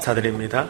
감사드립니다.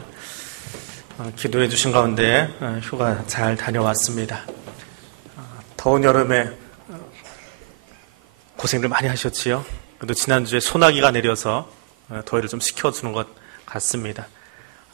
어, 기도해 주신 가운데 어, 휴가 잘 다녀왔습니다. 어, 더운 여름에 고생들 많이 하셨지요? 그래도 지난주에 소나기가 내려서 더위를 좀 식혀주는 것 같습니다.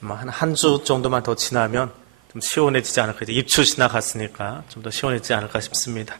아마 한 한 주 정도만 더 지나면 좀 시원해지지 않을까. 이제 입추 지나갔으니까 좀 더 시원해지지 않을까 싶습니다.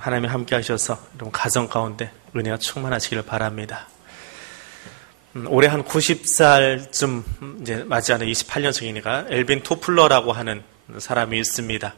하나님이 함께 하셔서 여러분 가정 가운데 은혜가 충만하시기를 바랍니다. 음, 올해 한 90살쯤 이제 맞이하는 28년생이니까 엘빈 토플러라고 하는 사람이 있습니다.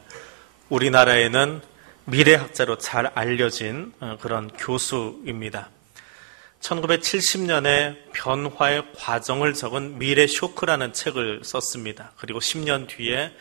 우리나라에는 미래학자로 잘 알려진 어, 그런 교수입니다. 1970년에 변화의 과정을 적은 미래 쇼크라는 책을 썼습니다. 그리고 10년 뒤에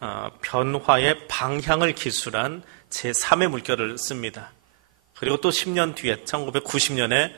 어, 변화의 방향을 기술한 제3의 물결을 씁니다. 그리고 또 10년 뒤에 1990년에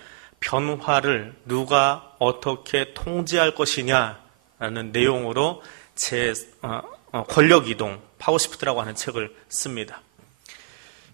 변화를 누가 어떻게 통제할 것이냐라는 내용으로 제 어, 어, 권력 이동 Powershift라고 하는 책을 씁니다.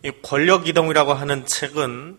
이 권력 이동이라고 하는 책은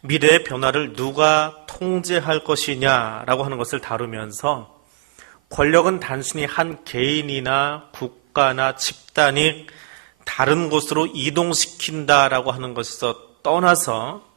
미래의 변화를 누가 통제할 것이냐라고 하는 것을 다루면서 권력은 단순히 한 개인이나 국가나 집단이 다른 곳으로 이동시킨다라고 하는 것에서 떠나서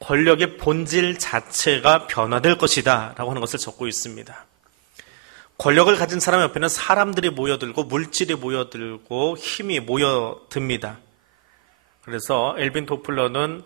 권력의 본질 자체가 변화될 것이다 라고 하는 것을 적고 있습니다. 권력을 가진 사람 옆에는 사람들이 모여들고 물질이 모여들고 힘이 모여듭니다. 그래서 엘빈 도플러는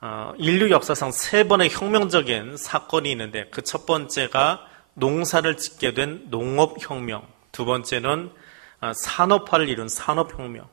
어, 인류 역사상 세 번의 혁명적인 사건이 있는데 그 첫 번째가 농사를 짓게 된 농업혁명, 두 번째는 어, 산업화를 이룬 산업혁명,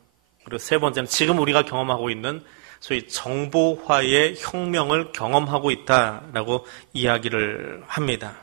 그리고 세 번째는 지금 우리가 경험하고 있는 소위 정보화의 혁명을 경험하고 있다라고 이야기를 합니다.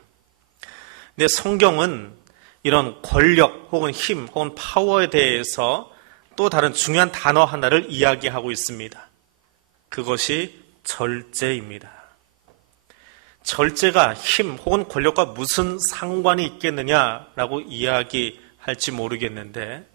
근데 성경은 이런 권력 혹은 힘 혹은 파워에 대해서 또 다른 중요한 단어 하나를 이야기하고 있습니다. 그것이 절제입니다. 절제가 힘 혹은 권력과 무슨 상관이 있겠느냐라고 이야기할지 모르겠는데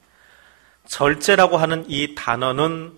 절제라고 하는 이 단어는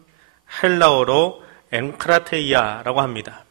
헬라어로 ἐγκράτεια라고 합니다.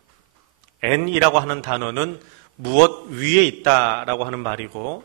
ἐν이라고 하는 단어는 무엇 위에 있다라고 하는 말이고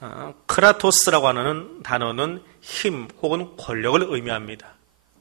어, κράτος라고 하는 단어는 힘 혹은 권력을 의미합니다.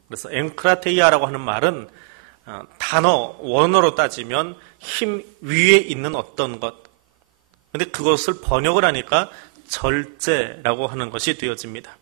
그래서 ἐγκράτεια라고 하는 말은 어, 단어 원어로 따지면 힘 위에 있는 어떤 것. 근데 그것을 번역을 하니까 절제라고 하는 것이 되어집니다.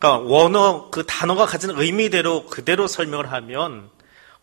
그러니까 원어 그 단어가 가진 의미대로 그대로 설명을 하면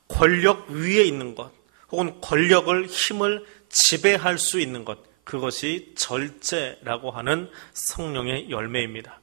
권력 위에 있는 것 혹은 권력을 힘을 지배할 수 있는 것 그것이 절제라고 하는 성령의 열매입니다.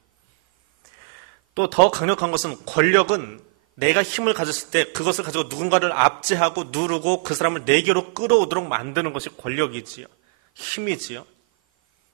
또 더 강력한 것은 권력은 내가 힘을 가졌을 때 그것을 가지고 누군가를 압제하고 누르고 그 사람을 내게로 끌어오도록 만드는 것이 권력이지요. 힘이지요.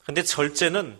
근데 절제는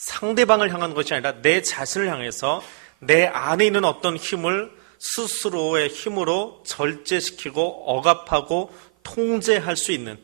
상대방을 향한 것이 아니라 내 자신을 향해서 내 안에 있는 어떤 힘을 스스로의 힘으로 절제시키고 억압하고 통제할 수 있는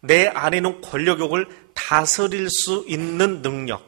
내 안에 있는 권력욕을 다스릴 수 있는 능력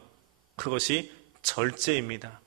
그것이 절제입니다.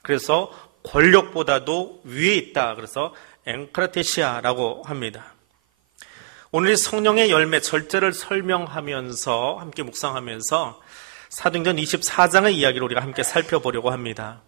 그래서 권력보다도 위에 있다. 그래서 앵크라테시아라고 합니다. 오늘 성령의 열매 절제를 설명하면서 함께 묵상하면서 사도행전 24장의 이야기를 우리가 함께 살펴보려고 합니다.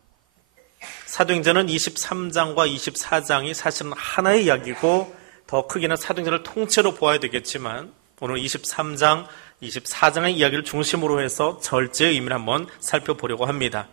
사도행전은 23장과 24장이 사실은 하나의 이야기고 더 크게는 사도행전을 통째로 보아야 되겠지만 오늘 23장, 24장의 이야기를 중심으로 해서 절제의 의미를 한번 살펴보려고 합니다.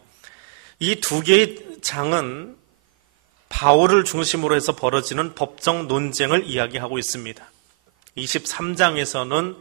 이 두 개의 장은 바울을 중심으로 해서 벌어지는 법정 논쟁을 이야기하고 있습니다. 23장에서는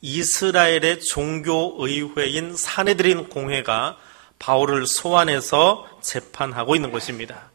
이스라엘의 종교의회인 사내들인 공회가 바울을 소환해서 재판하고 있는 것입니다.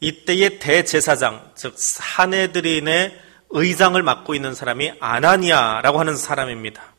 이때의 대제사장, 즉 사내들인의 의장을 맡고 있는 사람이 아나니아라고 하는 사람입니다.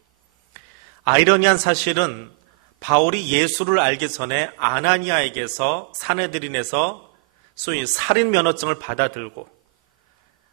아이러니한 사실은 바울이 예수를 알기 전에 아나니아에게서 사내들인에서 소위 살인 면허증을 받아들고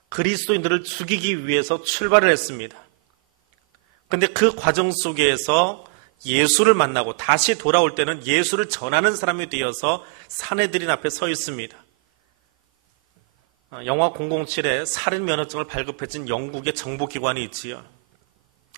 그리스도인들을 죽이기 위해서 출발을 했습니다. 근데 그 과정 속에서 예수를 만나고 다시 돌아올 때는 예수를 전하는 사람이 되어서 사내들인 앞에 서 있습니다. 어, 영화 007에 살인 면허증을 발급해준 영국의 정보기관이 있지요.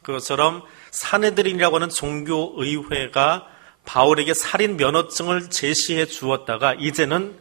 그것처럼 사내들인이라고 하는 종교의회가 바울에게 살인 면허증을 제시해 주었다가 이제는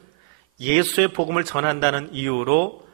예수의 복음을 전한다는 이유로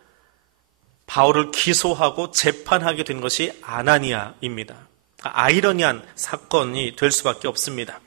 바울을 기소하고 재판하게 된 것이 아나니아입니다. 아이러니한 사건이 될 수밖에 없습니다.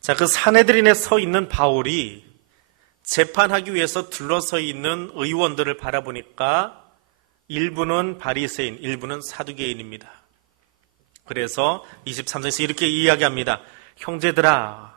자, 그 사내들인에 서 있는 바울이 재판하기 위해서 둘러서 있는 의원들을 바라보니까 일부는 바리새인, 일부는 사두개인입니다. 그래서 23장에서 이렇게 이야기합니다. 형제들아,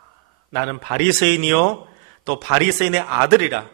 나는 바리새인이요, 또 바리새인의 아들이라.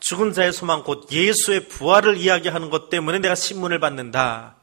죽은 자의 소망 곧 예수의 부활을 이야기하는 것 때문에 내가 신문을 받는다.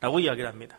라고 이야기를 합니다.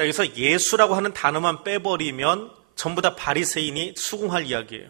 자, 여기서 예수라고 하는 단어만 빼버리면 전부 다 바리새인이 수긍할 이야기예요.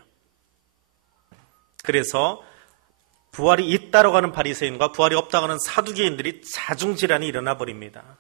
그래서 부활이 있다고 하는 바리새인과 부활이 없다고 하는 사두개인들이 자중질환이 일어나 버립니다.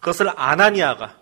그것을 아나니아가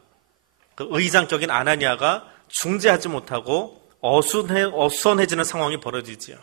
그 의장격인 아나니아가 중재하지 못하고 어순해, 어선해지는 상황이 벌어지지요.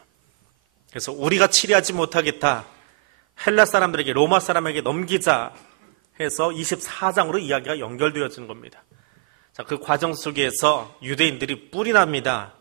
그래서 우리가 치리하지 못하겠다. 헬라 사람들에게 로마 사람에게 넘기자 해서 24장으로 이야기가 연결되어지는 겁니다. 자, 그 과정 속에서 유대인들이 뿔이 납니다.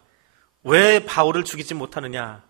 왜 바울을 죽이지 못하느냐?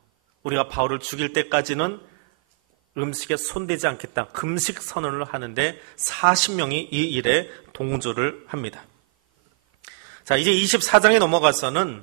우리가 바울을 죽일 때까지는 음식에 손대지 않겠다. 금식 선언을 하는데 40명이 이 일에 동조를 합니다. 자, 이제 24장에 넘어가서는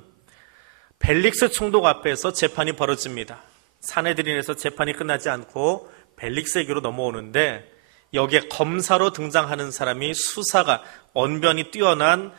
벨릭스 총독 앞에서 재판이 벌어집니다. 사내들인에서 재판이 끝나지 않고 벨릭스에게로 넘어오는데 여기에 검사로 등장하는 사람이 수사가 언변이 뛰어난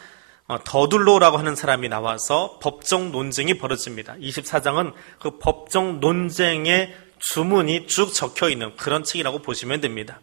어, 더둘로라고 하는 사람이 나와서 법정 논쟁이 벌어집니다. 24장은 그 법정 논쟁의 주문이 쭉 적혀 있는 그런 책이라고 보시면 됩니다.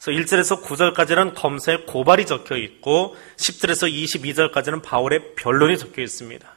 그래서 1절에서 9절까지는 검사의 고발이 적혀 있고 10절에서 22절까지는 바울의 변론이 적혀 있습니다.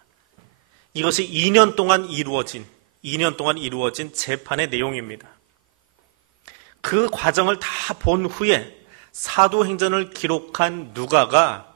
이것이 2년 동안 이루어진 2년 동안 이루어진 재판의 내용입니다. 그 과정을 다 본 후에 사도행전을 기록한 누가가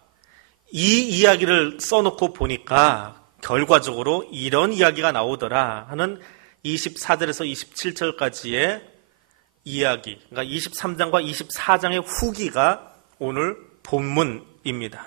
이 이야기를 써놓고 보니까 결과적으로 이런 이야기가 나오더라 하는 24절에서 27절까지의 이야기, 그러니까 23장과 24장의 후기가 오늘 본문입니다.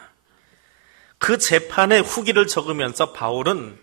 그 재판의 후기를 적으면서 바울은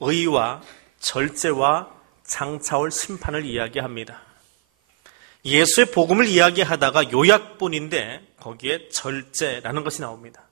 의와 절제와 장차올 심판을 이야기합니다. 예수의 복음을 이야기하다가 요약본인데 거기에 절제라는 것이 나옵니다.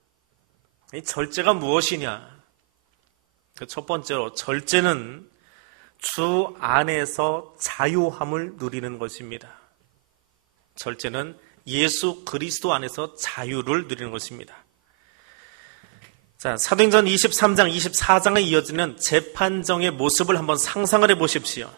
이 절제가 무엇이냐? 그첫 번째로 절제는 주 안에서 자유함을 누리는 것입니다. 절제는 예수 그리스도 안에서 자유를 누리는 것입니다. 자, 사도행전 23장, 24장에 이어지는 재판정의 모습을 한번 상상을 해 보십시오.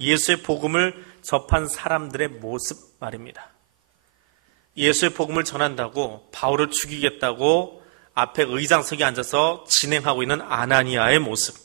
예수의 복음을 접한 사람들의 모습 말입니다. 예수의 복음을 전한다고 바울을 죽이겠다고 앞에 의장석에 앉아서 진행하고 있는 아나니아의 모습.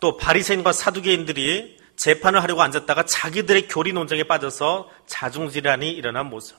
또 바리새인과 사두개인들이 재판을 하려고 앉았다가 자기들의 교리 논쟁에 빠져서 자중질환이 일어난 모습.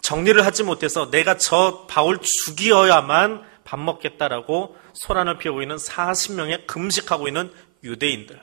정리를 하지 못해서 내가 저 바울 죽이어야만 밥 먹겠다라고 소란을 피우고 있는 40명의 금식하고 있는 유대인들.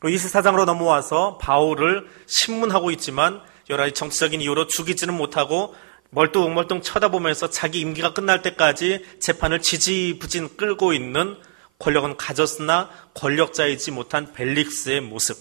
24장으로 넘어와서 바울을 신문하고 있지만 여러 가지 정치적인 이유로 죽이지는 못하고 멀뚱멀뚱 쳐다보면서 자기 임기가 끝날 때까지 재판을 지지부진 끌고 있는 권력은 가졌으나 권력자이지 못한 벨릭스의 모습.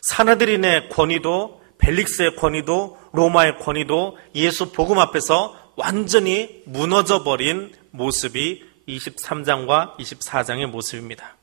사나들인의 권위도 벨릭스의 권위도 로마의 권위도 예수 복음 앞에서 완전히 무너져 버린 모습이 23장과 24장의 모습입니다.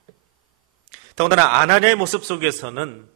더군다나 아나니아의 모습 속에서는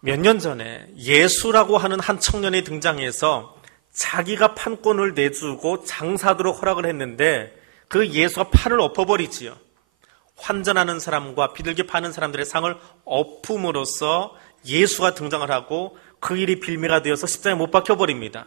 몇 년 전에 예수라고 하는 한 청년이 등장해서 자기가 판권을 내주고 장사도록 허락을 했는데 그 예수가 판을 엎어버리지요. 환전하는 사람과 비둘기 파는 사람들의 상을 엎음으로써 예수가 등장을 하고 그 일이 빌미가 되어서 십자가에 못 박혀버립니다.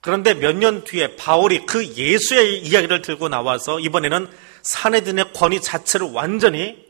그런데 몇 년 뒤에 바울이 그 예수의 이야기를 들고 나와서 이번에는 사내들의 권위 자체를 완전히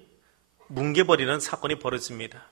뭉개버리는 사건이 벌어집니다.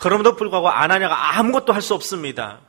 그럼에도 불구하고 아나냐가 아무것도 할 수 없습니다.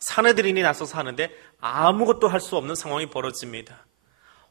사내들인이 나서서 하는데 아무것도 할 수 없는 상황이 벌어집니다.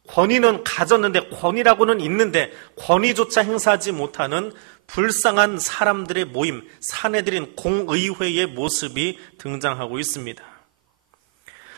권위는 가졌는데 권위라고는 있는데 권위조차 행사하지 못하는 불쌍한 사람들의 모임, 사내들인 공의회의 모습이 등장하고 있습니다.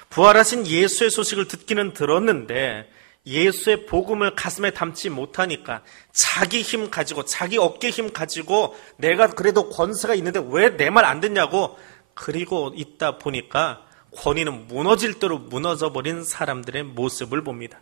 부활하신 예수의 소식을 듣기는 들었는데 예수의 복음을 가슴에 담지 못하니까 자기 힘 가지고 자기 어깨 힘 가지고 내가 그래도 권세가 있는데 왜 내 말 안 듣냐고 그리고 있다 보니까 권위는 무너질 대로 무너져 버린 사람들의 모습을 봅니다.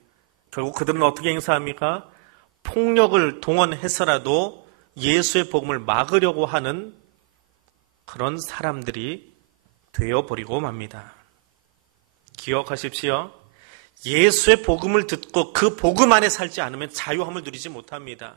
결국 그들은 어떻게 행사합니까? 폭력을 동원해서라도 예수의 복음을 막으려고 하는 그런 사람들이 되어버리고 맙니다. 기억하십시오. 예수의 복음을 듣고 그 복음 안에 살지 않으면 자유함을 누리지 못합니다.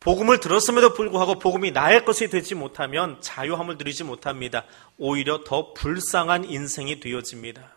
복음을 들었음에도 불구하고 복음이 나의 것이 되지 못하면 자유함을 누리지 못합니다. 오히려 더 불쌍한 인생이 되어집니다.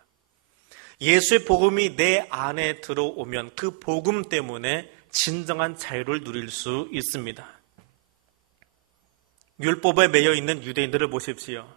예수의 복음이 내 안에 들어오면 그 복음 때문에 진정한 자유를 누릴 수 있습니다. 율법에 매여 있는 유대인들을 보십시오.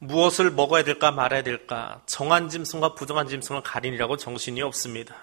무엇을 먹어야 될까 말아야 될까 정한 짐승과 부정한 짐승을 가리니라고 정신이 없습니다.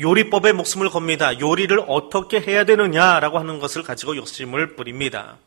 요리법에 목숨을 겁니다. 요리를 어떻게 해야 되느냐라고 하는 것을 가지고 욕심을 부립니다.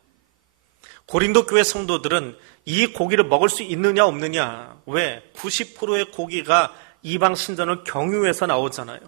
고린도 교회 성도들은 이 고기를 먹을 수 있느냐 없느냐 왜 90%의 고기가 이방 신전을 경유해서 나오잖아요.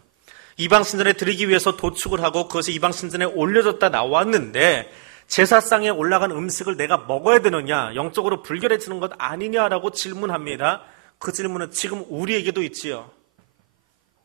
이방 신전에 드리기 위해서 도축을 하고 그것이 이방 신전에 올려졌다 나왔는데 제사상에 올라간 음식을 내가 먹어야 되느냐, 영적으로 불결해지는 것 아니냐라고 질문합니다. 그 질문은 지금 우리에게도 있지요.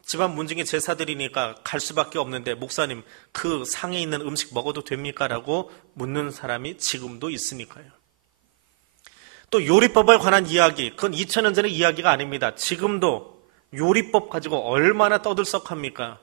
집안 문중에 제사드리니까 갈 수밖에 없는데 목사님 그 상에 있는 음식 먹어도 됩니까? 라고 묻는 사람이 지금도 있으니까요. 또 요리법에 관한 이야기, 그건 2000년 전의 이야기가 아닙니다. 지금도 요리법 가지고 얼마나 떠들썩합니까?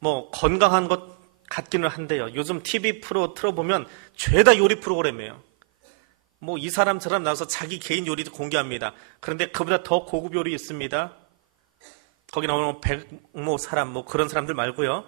뭐 건강한 것 같기는 한데요. 요즘 TV 프로 틀어보면 죄다 요리 프로그램이에요. 뭐 이 사람처럼 나와서 자기 개인 요리도 공개합니다. 그런데 그보다 더 고급 요리 있습니다. 거기 나오는 백모 사람, 뭐 그런 사람들 말고요.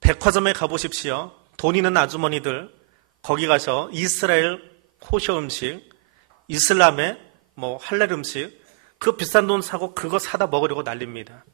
백화점에 가보십시오. 돈 있는 아주머니들 거기 가서 이스라엘 코셔 음식, 이슬람의 뭐 할랄 음식 그 비싼 돈 사고 그거 사다 먹으려고 난립니다.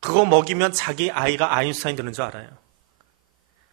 그거 먹이면 자기 아이가 아인슈타인 되는 줄 알아요.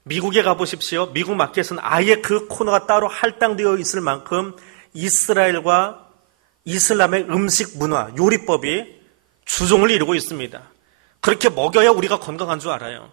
미국에 가보십시오. 미국 마켓은 아예 그 코너가 따로 할당되어 있을 만큼 이스라엘과 이슬람의 음식 문화, 요리법이 주종을 이루고 있습니다. 그렇게 먹여야 우리가 건강한 줄 알아요.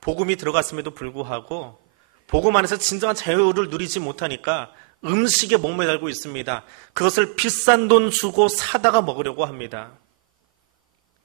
복음이 들어갔음에도 불구하고 복음 안에서 진정한 자유를 누리지 못하니까 음식에 목매달고 있습니다. 그것을 비싼 돈 주고 사다가 먹으려고 합니다.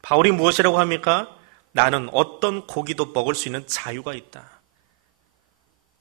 바울이 무엇이라고 합니까? 나는 어떤 고기도 먹을 수 있는 자유가 있다.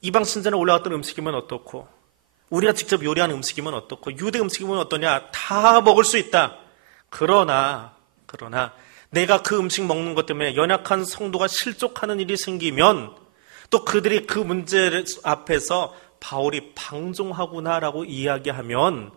이방 신전에 올라왔던 음식이면 어떻고, 우리가 직접 요리한 음식이면 어떻고, 유대 음식이면 어떠냐, 다 먹을 수 있다. 그러나, 그러나, 내가 그 음식 먹는 것 때문에 연약한 성도가 실족하는 일이 생기면, 또 그들이 그 문제 앞에서 바울이 방종하구나라고 이야기하면,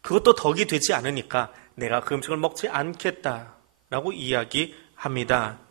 그것도 덕이 되지 않으니까 내가 그 음식을 먹지 않겠다라고 이야기합니다.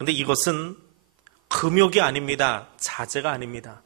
근데 이것은 금욕이 아닙니다. 자제가 아닙니다.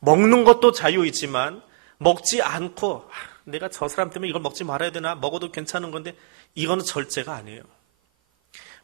먹는 것도 자유이지만 먹지 않고 아, 내가 저 사람 때문에 이걸 먹지 말아야 되나 먹어도 괜찮은 건데 이거는 절제가 아니에요.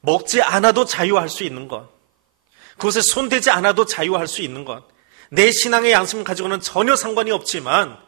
먹지 않아도 자유할 수 있는 것. 그것에 손대지 않아도 자유할 수 있는 것. 내 신앙의 양심을 가지고는 전혀 상관이 없지만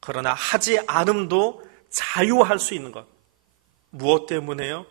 그러나 하지 않음도 자유할 수 있는 것. 무엇 때문에요?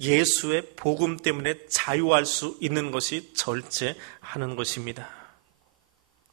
예수의 복음 때문에 자유할 수 있는 것이 절제하는 것입니다.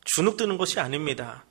주눅드는 것이 아닙니다.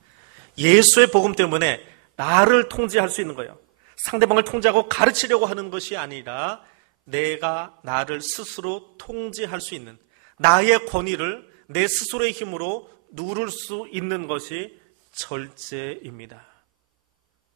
예수의 복음 때문에 나를 통제할 수 있는 거예요. 상대방을 통제하고 가르치려고 하는 것이 아니라 내가 나를 스스로 통제할 수 있는 나의 권위를 내 스스로의 힘으로 누를 수 있는 것이 절제입니다.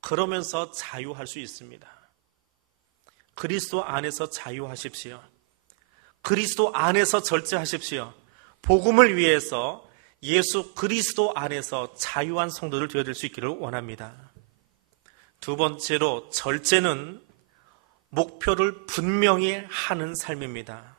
그러면서 자유할 수 있습니다. 그리스도 안에서 자유하십시오. 그리스도 안에서 절제하십시오. 복음을 위해서 예수 그리스도 안에서 자유한 성도들 되어질 수 있기를 원합니다. 두 번째로 절제는 목표를 분명히 하는 삶입니다.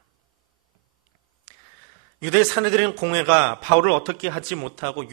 유대 사내들인 공회가 바울을 어떻게 하지 못하고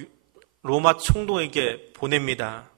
로마 총독에게 보냅니다.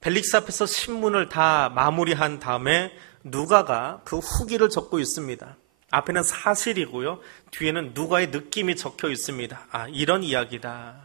벨릭스 앞에서 신문을 다 마무리한 다음에 누가가 그 후기를 적고 있습니다. 앞에는 사실이고요. 뒤에는 누가의 느낌이 적혀 있습니다. 아, 이런 이야기다.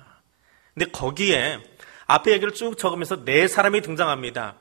근데 거기에 앞에 얘기를 쭉 적으면서 네 사람이 등장합니다.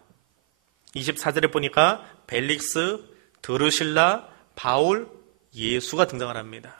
24절에 보니까 벨릭스, 드루실라, 바울, 예수가 등장을 합니다.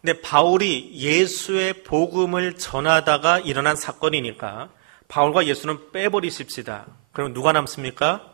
근데 바울이 예수의 복음을 전하다가 일어난 사건이니까 바울과 예수는 빼버리십시다. 그럼 누가 남습니까?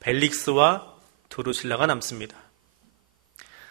벨릭스와 드루실라가 남습니다.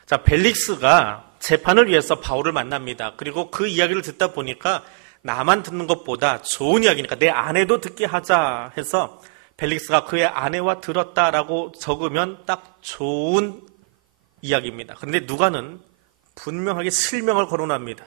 자, 벨릭스가 재판을 위해서 바울을 만납니다. 그리고 그 이야기를 듣다 보니까 나만 듣는 것보다 좋은 이야기니까 내 아내도 듣게 하자 해서 벨릭스가 그의 아내와 들었다라고 적으면 딱 좋은 이야기입니다. 그런데 누가는 분명하게 실명을 거론합니다.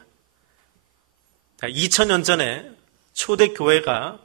2000년 전에 초대교회가,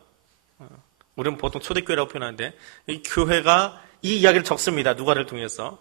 어, 우리는 보통 초대교회라고 표현하는데, 이 교회가 이 이야기를 적습니다. 누가를 통해서.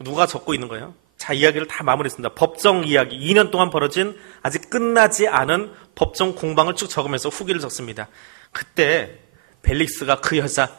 누가 적고 있는 거예요? 자, 이야기를 다 마무리했습니다. 법정 이야기, 2년 동안 벌어진 아직 끝나지 않은 법정 공방을 쭉 적으면서 후기를 적습니다. 그때 벨릭스가 그 여자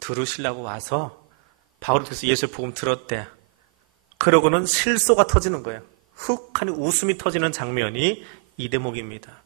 들으시려고 와서 바울을 통해서 예수의 복음 들었대. 그러고는 실소가 터지는 거예요. 훅 하니 웃음이 터지는 장면이 이 대목입니다.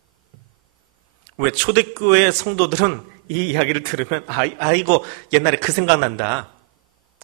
왜 초대교회 성도들은 이 이야기를 들으면 아, 아이고 옛날에 그 생각난다.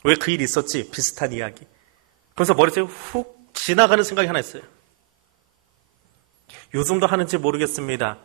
왜 그 일이 있었지? 비슷한 이야기. 그래서 머릿속에 훅 지나가는 생각이 하나 있어요. 요즘도 하는지 모르겠습니다.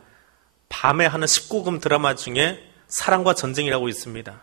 밤에 하는 19금 드라마 중에 사랑과 전쟁이라고 있습니다.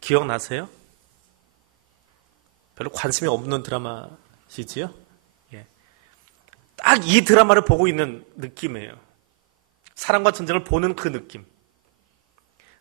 기억나세요? 별로 관심이 없는 드라마시지요? 예. 딱 이 드라마를 보고 있는 느낌이에요. 사랑과 전쟁을 보는 그 느낌.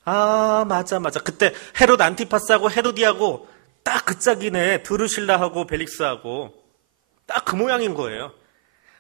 아, 맞아, 맞아. 그때 헤롯 안티파스하고 헤로디하고 딱 그 짝이네. 드루실라하고 벨릭스하고 딱 그 모양인 거예요.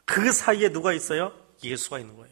그 사이에 누가 있어요? 예수가 있는 거예요.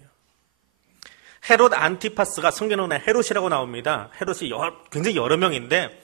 헤롯 안티파스가 성경에 헤롯이라고 나옵니다. 헤롯이 굉장히 여러 명인데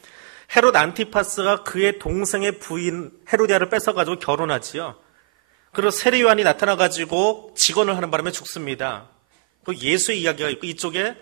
헤롯 안티파스가 그의 동생의 부인 헤로디아를 뺏어가지고 결혼하지요. 그리고 세례요한이 나타나가지고 직언을 하는 바람에 죽습니다. 그 예수의 이야기가 있고 이쪽에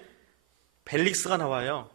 벨릭스가 나와요.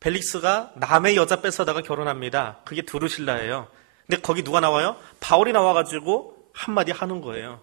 벨릭스가 남의 여자 뺏어다가 결혼합니다. 그게 두루실라예요. 근데 거기 누가 나와요? 바울이 나와가지고 한마디 하는 거예요.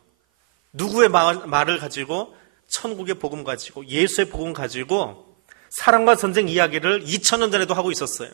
누구의 말 을 가지고 천국의 복음 가지고 예수의 복음 가지고 사랑과 전쟁 이야기를 2000년 전에도 하고 있었어요.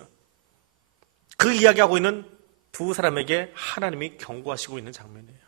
그 이야기하고 있는 두 사람에게 하나님이 경고하시고 있는 장면이에요.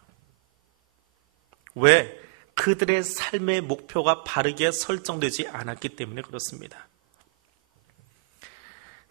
왜? 그들의 삶의 목표가 바르게 설정되지 않았기 때문에 그렇습니다.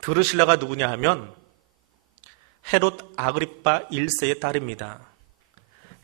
드르실라가 누구냐 하면 헤롯 아그리파 1세의 딸입니다.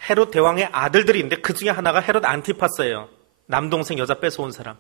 헤롯 대왕의 아들들이 있는데 그 중에 하나가 헤롯 안티파스예요. 남동생 여자 뺏어온 사람.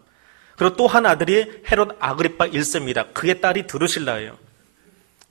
그리고 또 한 아들이 헤롯 아그리파 1세입니다. 그의 딸이 드루실라예요.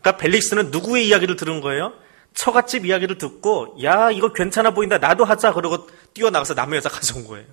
그러니까 벨릭스는 누구의 이야기를 들은 거예요? 처갓집 이야기를 듣고 야 이거 괜찮아 보인다 나도 하자 그러고 뛰어나가서 남의 여자 가져온 거예요.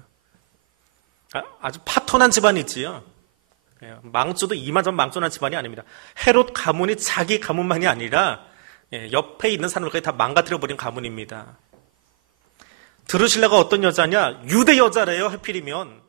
아, 주 파토난 집안이지요. 예, 망조도 이만저만 망조난 집안이 아닙니다. 헤롯 가문이 자기 가문만이 아니라 예, 옆에 있는 사람들까지 다 망가뜨려 버린 가문입니다. 들으실래가 어떤 여자냐? 유대 여자래요. 해필이면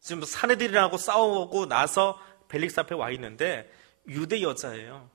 지금 사내들이라고 싸우고 나서 벨릭스 앞에 와 있는데 유대 여자예요.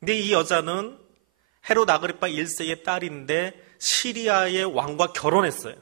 근데 이 여자는 헤롯 아그리파 1세의 딸인데 시리아의 왕과 결혼했어요.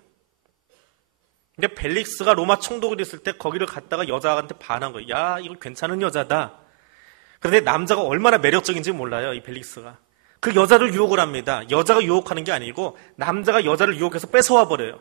근데 벨릭스가 로마 총독이 됐을 때 거기를 갔다가 여자한테 반한 거예요. 야, 이거 괜찮은 여자다. 그런데 남자가 얼마나 매력적인지 몰라요, 이 벨릭스가. 그 여자를 유혹을 합니다. 여자가 유혹하는 게 아니고 남자가 여자를 유혹해서 뺏어와 버려요.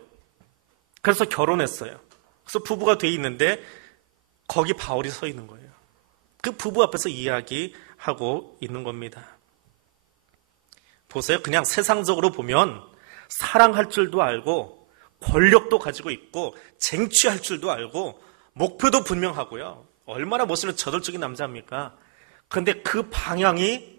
그래서 결혼했어요. 그래서 부부가 돼 있는데 거기 바울이 서 있는 거예요. 그 부부 앞에서 이야기하고 있는 겁니다. 보세요. 그냥 세상적으로 보면 사랑할 줄도 알고 권력도 가지고 있고 쟁취할 줄도 알고 목표도 분명하고요. 얼마나 멋있는 저돌적인 남자입니까? 그런데 그 방향이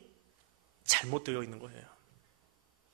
잘못되어 있는 거예요.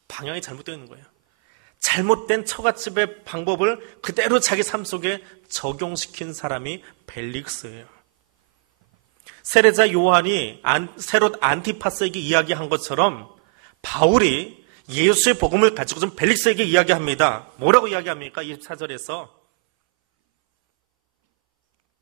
방향이 잘못되어 있는 거예요. 잘못된 처갓집의 방법을 그대로 자기 삶 속에 적용시킨 사람이 벨릭스예요. 세례자 요한이 안, 세롯 안티파스에게 이야기한 것처럼 바울이 예수의 복음을 가지고 좀 벨릭스에게 이야기합니다. 뭐라고 이야기합니까? 24절에서.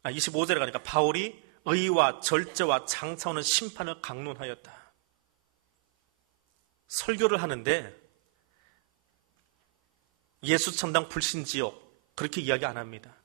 아, 25절에 가니까 바울이 의와 절제와 장차오는 심판을 강론하였다. 설교를 하는데 예수 천당 불신지옥 그렇게 이야기 안 합니다.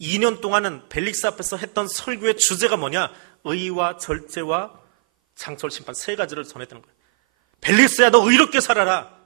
2년 동안은 벨릭스 앞에서 했던 설교의 주제가 뭐냐? 의와 절제와 장철 심판 세 가지를 전했다는 거예요. 벨리스야 너 의롭게 살아라.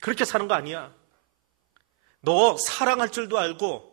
그렇게 사는 거 아니야. 너 사랑할 줄도 알고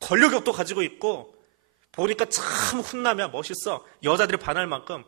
권력욕도 가지고 있고 보니까 참 훈남이야 멋있어. 여자들이 반할 만큼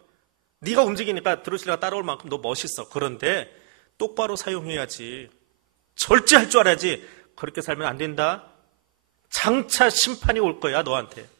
네가 움직이니까 드루실레가 따라올 만큼 너 멋있어. 그런데 똑바로 사용해야지. 절제할 줄 알아야지. 그렇게 살면 안 된다. 장차 심판이 올 거야 너한테.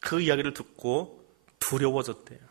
그 이야기를 듣고 두려워졌대요.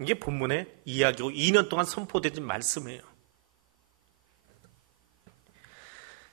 이게 본문의 이야기고 2년 동안 선포되진 말씀이에요.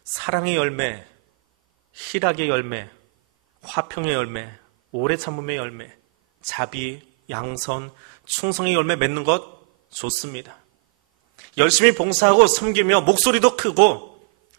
사랑의 열매, 희락의 열매, 화평의 열매, 오래 참음의 열매, 자비, 양선, 충성의 열매 맺는 것 좋습니다. 열심히 봉사하고 섬기며 목소리도 크고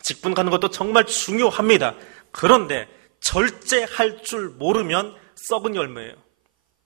직분 가는 것도 정말 중요합니다. 그런데 절제할 줄 모르면 썩은 열매예요.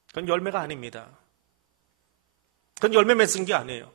그건 열매가 아닙니다. 그건 열매 맺은 게 아니에요.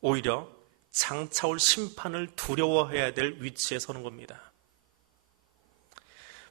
오히려 장차올 심판을 두려워해야 될 위치에 서는 겁니다.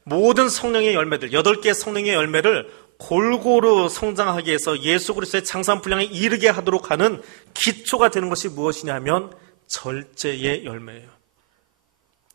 모든 성령의 열매들, 여덟 개의 성령의 열매를 골고루 성장하게 해서 예수 그리스도의 장산 분량에 이르게 하도록 하는 기초가 되는 것이 무엇이냐면 절제의 열매예요.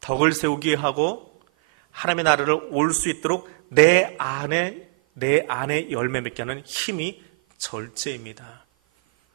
덕을 세우게 하고 하나님의 나라를 올 수 있도록 내 안에 내 안에 열매 맺게 하는 힘이 절제입니다.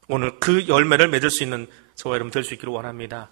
오늘 그 열매를 맺을 수 있는 저와 여러분 될 수 있기를 원합니다.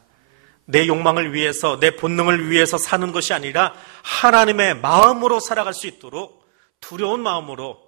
내 욕망을 위해서, 내 본능을 위해서 사는 것이 아니라 하나님의 마음으로 살아갈 수 있도록 두려운 마음으로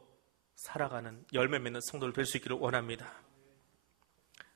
살아가는 열매 맺는 성도를 될 수 있기를 원합니다.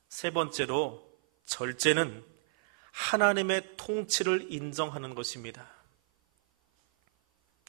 세 번째로 절제는 하나님의 통치를 인정하는 것입니다.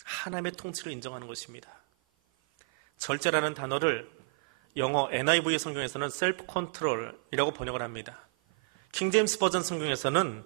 하나님의 통치를 인정하는 것입니다. 절제라는 단어를 영어 NIV 성경에서는 self-control이라고 번역을 합니다. King James Version 성경에서는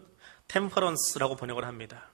temperance라고 번역을 합니다.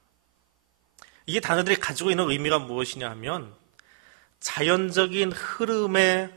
이 단어들이 가지고 있는 의미가 무엇이냐 하면 자연적인 흐름에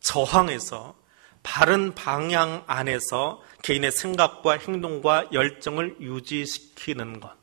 저항해서 바른 방향 안에서 개인의 생각과 행동과 열정을 유지시키는 것.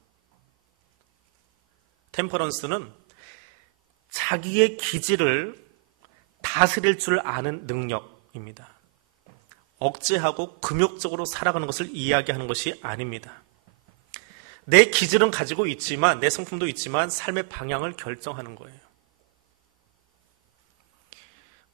템퍼런스는 자기의 기질을 다스릴 줄 아는 능력입니다. 억제하고 금욕적으로 살아가는 것을 이야기하는 것이 아닙니다. 내 기질은 가지고 있지만, 내 성품도 있지만, 삶의 방향을 결정하는 거예요.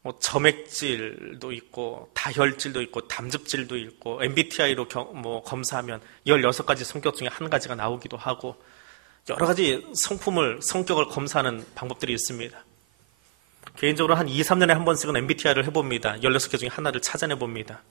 뭐, 점액질도 있고, 다혈질도 있고, 담즙질도 있고, MBTI로 경, 뭐, 검사하면 16가지 성격 중에 한 가지가 나오기도 하고, 여러 가지 성품을, 성격을 검사하는 방법들이 있습니다. 개인적으로 한 2, 3년에 한 번씩은 MBTI를 해봅니다. 16개 중에 하나를 찾아내 봅니다.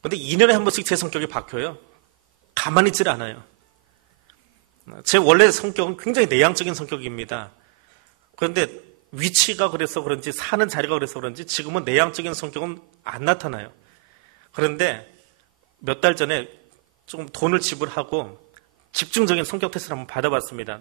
근데 2년에 한 번씩 제 성격이 바뀌어요. 가만히 있질 않아요. 제 원래 성격은 굉장히 내향적인 성격입니다. 그런데 위치가 그래서 그런지 사는 자리가 그래서 그런지 지금은 내향적인 성격은 안 나타나요. 그런데 몇 달 전에 조금 돈을 지불하고 집중적인 성격 테스트를 한번 받아봤습니다.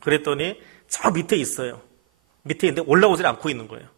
그랬더니 저 밑에 있어요. 밑에 있는데 올라오질 않고 있는 거예요.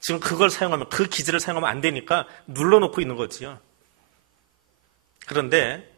지금 그걸 사용하면 그 기질을 사용하면 안 되니까 눌러놓고 있는 거지요. 그런데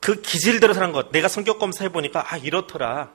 그 기질대로 사는 것, 내가 성격 검사해 보니까 아 이렇더라.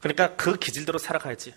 그러니까 그 기질대로 살아가야지.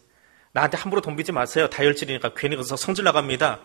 나한테 함부로 돈 비지 마세요. 다혈질이니까 괜히 거기서 성질 나갑니다.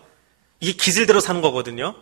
이게 기질대로 사는 거거든요.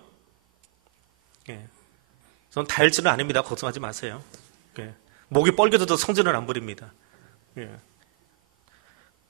예. 전 다혈질은 아닙니다. 걱정하지 마세요. 예. 목이 뻘개져도 성질은 안 부립니다. 예.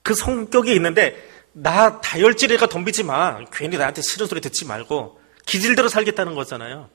그 성격이 있는데 나 다혈질이니까 덤비지 마. 괜히 나한테 싫은 소리 듣지 말고 기질대로 살겠다는 거잖아요.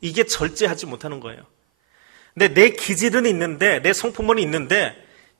이게 절제하지 못하는 거예요. 근데 내 기질은 있는데 내 성품은 있는데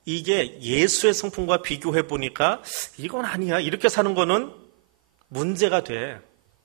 이게 예수의 성품과 비교해 보니까 이건 아니야. 이렇게 사는 거는 문제가 돼.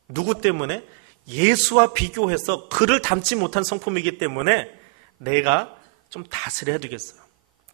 누구 때문에? 예수와 비교해서 그를 닮지 못한 성품이기 때문에 내가 좀 다스려야 되겠어요.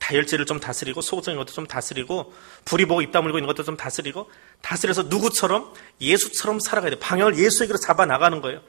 다혈질을 좀 다스리고 소극적인 것도 좀 다스리고 불이 보고 입 다물고 있는 것도 좀 다스리고 다스려서 누구처럼 예수처럼 살아가야 돼. 방향을 예수에게로 잡아 나가는 거예요.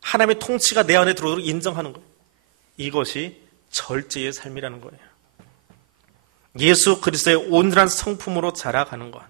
하나님의 통치가 내 안에 들어오도록 인정하는 거예요. 이것이 절제의 삶이라는 거예요. 예수 그리스도의 온전한 성품으로 자라가는 것.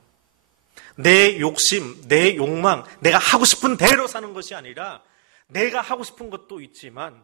내 욕심, 내 욕망, 내가 하고 싶은 대로 사는 것이 아니라 내가 하고 싶은 것도 있지만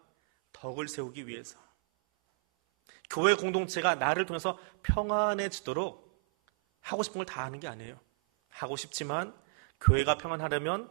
덕을 세우기 위해서 교회 공동체가 나를 통해서 평안해지도록 하고 싶은 걸 다 하는 게 아니에요. 하고 싶지만 교회가 평안하려면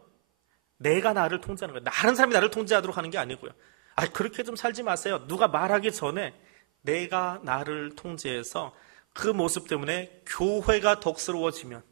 내가 나를 통제하는 거예요. 다른 사람이 나를 통제하도록 하는 게 아니고요. 아, 그렇게 좀 살지 마세요. 누가 말하기 전에 내가 나를 통제해서 그 모습 때문에 교회가 덕스러워지면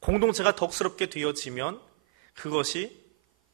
공동체가 덕스럽게 되어지면 그것이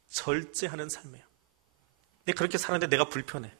절제하는 삶이에요. 근데 그렇게 사는데 내가 불편해.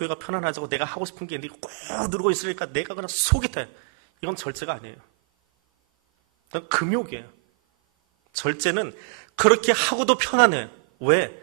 교회가 편안하자고 내가 하고 싶은 게 있는데 꼭 누르고 있으니까 내가 그냥 속이 타요. 이건 절제가 아니에요. 이건 금욕이에요. 절제는 그렇게 하고도 편안해요. 왜?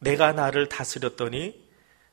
내가 나를 다스렸더니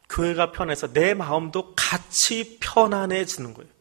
교회가 편해서 내 마음도 같이 편안해지는 거예요.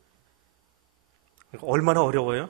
얼마나 어려워요?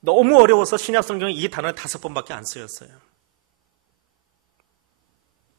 너무 어려워서 신약성경에 이 단어를 다섯 번밖에 안 쓰였어요.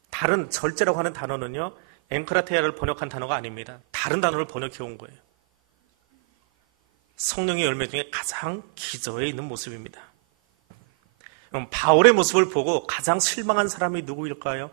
다른 절제라고 하는 단어는요, 앵크라테아를 번역한 단어가 아닙니다. 다른 단어를 번역해 온 거예요. 성령의 열매 중에 가장 기저에 있는 모습입니다. 그럼 바울의 모습을 보고 가장 실망한 사람이 누구일까요?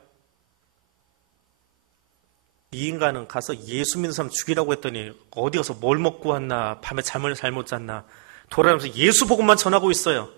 이 인간은 가서 예수 믿는 사람 죽이라고 했더니 어디 가서 뭘 먹고 왔나 밤에 잠을 잘 못 잤나 돌아가면서 예수 복음만 전하고 있어요.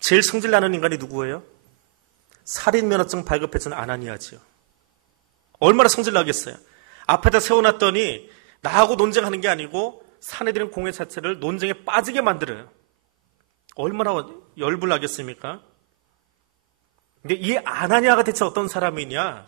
제일 성질 나는 인간이 누구예요? 살인 면허증 발급했던 아나니아지요. 얼마나 성질 나겠어요. 앞에다 세워놨더니 나하고 논쟁하는 게 아니고 사내들은 공회 자체를 논쟁에 빠지게 만들어요. 얼마나 열불 나겠습니까? 근데 이 아나니아가 대체 어떤 사람이냐?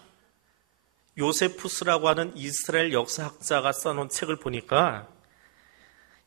요세푸스라고 하는 이스라엘 역사학자가 써놓은 책을 보니까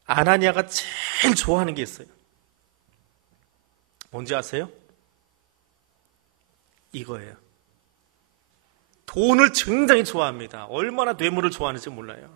아나니아가 제일 좋아하는 게 있어요. 뭔지 아세요? 이거예요. 돈을 굉장히 좋아합니다. 얼마나 뇌물을 좋아하는지 몰라요.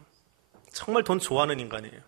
정말 돈 좋아하는 인간이에요.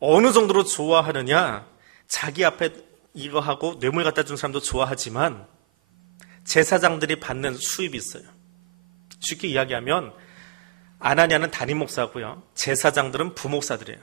어느 정도로 좋아하느냐? 자기 앞에 이거 하고 뇌물 갖다 준 사람도 좋아하지만 제사장들이 받는 수입이 있어요. 쉽게 이야기하면 아나니아는 담임 목사고요. 제사장들은 부목사들이에요.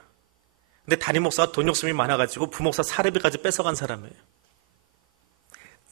근데 담임 목사가 돈 욕심이 많아가지고 부목사 사례비까지 뺏어간 사람이에요.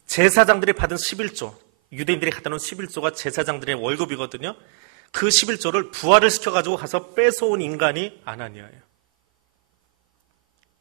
제사장들이 받은 11조, 유대인들이 갖다 놓은 11조가 제사장들의 월급이거든요. 그 11조를 부활을 시켜가지고 가서 뺏어온 인간이 아나니아예요.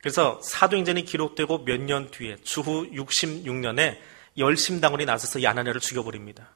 그래서 사도행전이 기록되고 몇 년 뒤에 주후 66년에 열심당원이 나서서 이 아나니아를 죽여버립니다.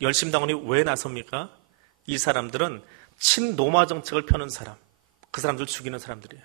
열심당원이 왜 나섭니까? 이 사람들은 친노마 정책을 펴는 사람, 그 사람들 죽이는 사람들이에요.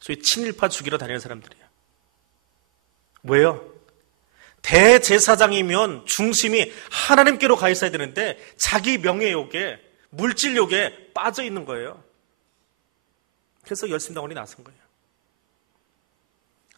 소위 친일파 죽이러 다니는 사람들이에요. 왜요? 대제사장이면 중심이 하나님께로 가 있어야 되는데 자기 명예욕에 물질욕에 빠져 있는 거예요. 그래서 열심당원이 나선 거예요.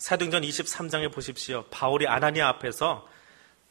사도행전 23장에 보십시오. 바울이 아나니아 앞에서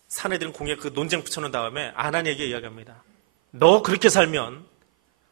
사내들은 공에 그 논쟁 붙여놓은 다음에 아나니에게 이야기합니다. 너 그렇게 살면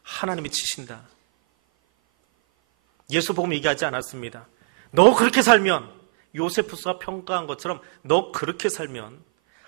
하나님이 치신다. 예수 복음 얘기하지 않았습니다. 너 그렇게 살면 요세푸스가 평가한 것처럼 너 그렇게 살면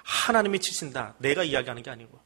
하나님이 치신다. 내가 이야기하는 게 아니고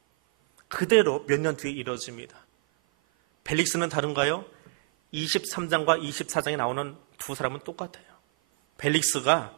그대로 몇 년 뒤에 이뤄집니다. 벨릭스는 다른가요? 23장과 24장에 나오는 두 사람은 똑같아요. 벨릭스가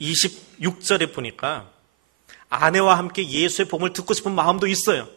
26절에 보니까 아내와 함께 예수의 복음을 듣고 싶은 마음도 있어요.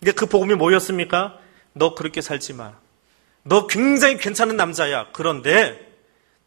근데 그 복음이 뭐였습니까? 너 그렇게 살지 마. 너 굉장히 괜찮은 남자야. 그런데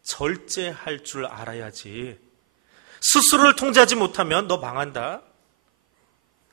절제할 줄 알아야지. 스스로를 통제하지 못하면 너 망한다.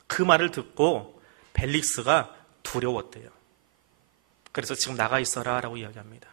그 말을 듣고 벨릭스가 두려웠대요. 그래서 지금 나가 있어라 라고 이야기합니다.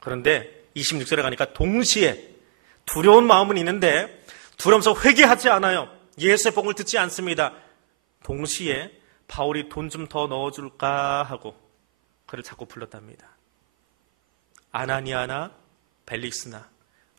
그런데 26절에 가니까 동시에 두려운 마음은 있는데 두려움서 회개하지 않아요. 예수의 복을 듣지 않습니다. 동시에 바울이 돈 좀 더 넣어줄까 하고 그를 자꾸 불렀답니다. 아나니아나 벨릭스나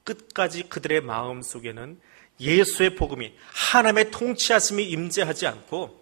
끝까지 그들의 마음 속에는 예수의 복음이 하나님의 통치하심이 임재하지 않고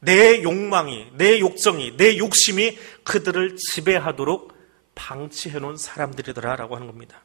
내 욕망이, 내 욕정이, 내 욕심이 그들을 지배하도록 방치해 놓은 사람들이더라라고 하는 겁니다.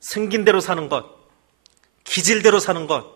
생긴 대로 사는 것, 기질대로 사는 것,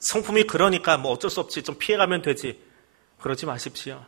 성품이 그러니까 뭐 어쩔 수 없지, 좀 피해가면 되지. 그러지 마십시오.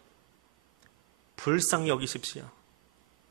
불쌍히 여기십시오.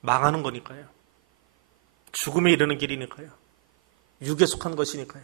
망하는 거니까요. 죽음에 이르는 길이니까요. 육에 속한 것이니까요.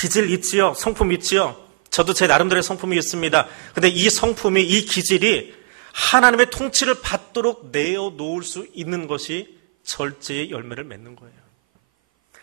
기질 있지요. 성품 있지요. 저도 제 나름대로의 성품이 있습니다. 근데 이 성품이, 이 기질이 하나님의 통치를 받도록 내어 놓을 수 있는 것이 절제의 열매를 맺는 거예요.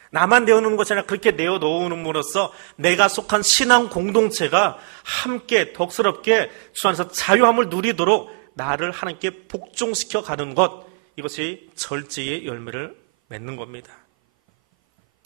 나만 내어놓는 것이 아니라 그렇게 내어놓음으로써 내가 속한 신앙 공동체가 함께 덕스럽게 주 안에서 자유함을 누리도록 나를 하나님께 복종시켜 가는 것 이것이 절제의 열매를 맺는 겁니다.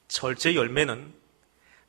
절제 열매는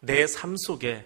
내 삶 속에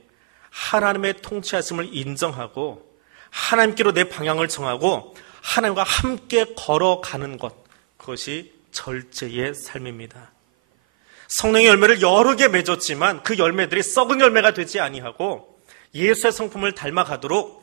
하나님의 통치하심을 인정하고 하나님께로 내 방향을 정하고 하나님과 함께 걸어가는 것 그것이 절제의 삶입니다. 성령의 열매를 여러 개 맺었지만 그 열매들이 썩은 열매가 되지 아니하고 예수의 성품을 닮아가도록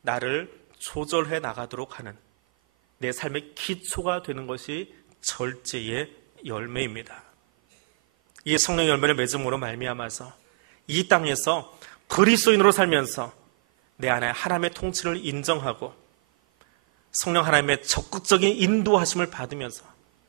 나를 조절해 나가도록 하는 내 삶의 기초가 되는 것이 절제의 열매입니다. 이 성령의 열매를 맺음으로 말미암아서 이 땅에서 그리스도인으로 살면서 내 안에 하나님의 통치를 인정하고 성령 하나님의 적극적인 인도하심을 받으면서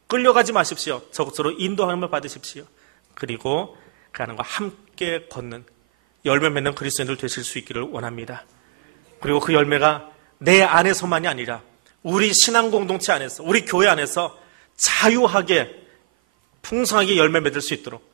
끌려가지 마십시오. 적극적으로 인도하심을 받으십시오. 그리고 그 하나님과 함께 걷는 열매 맺는 그리스도인들 되실 수 있기를 원합니다. 그리고 그 열매가 내 안에서만이 아니라 우리 신앙 공동체 안에서 우리 교회 안에서 자유하게 풍성하게 열매 맺을 수 있도록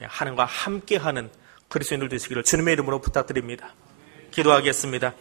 하나님과 함께하는 그리스도인들 되시기를 주님의 이름으로 부탁드립니다. 기도하겠습니다.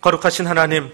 거룩하신 하나님